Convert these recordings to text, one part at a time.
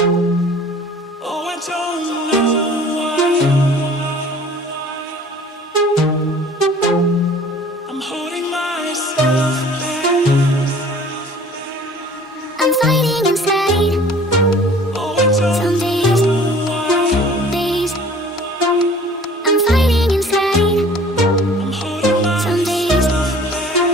Oh, it's on.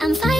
I'm fine.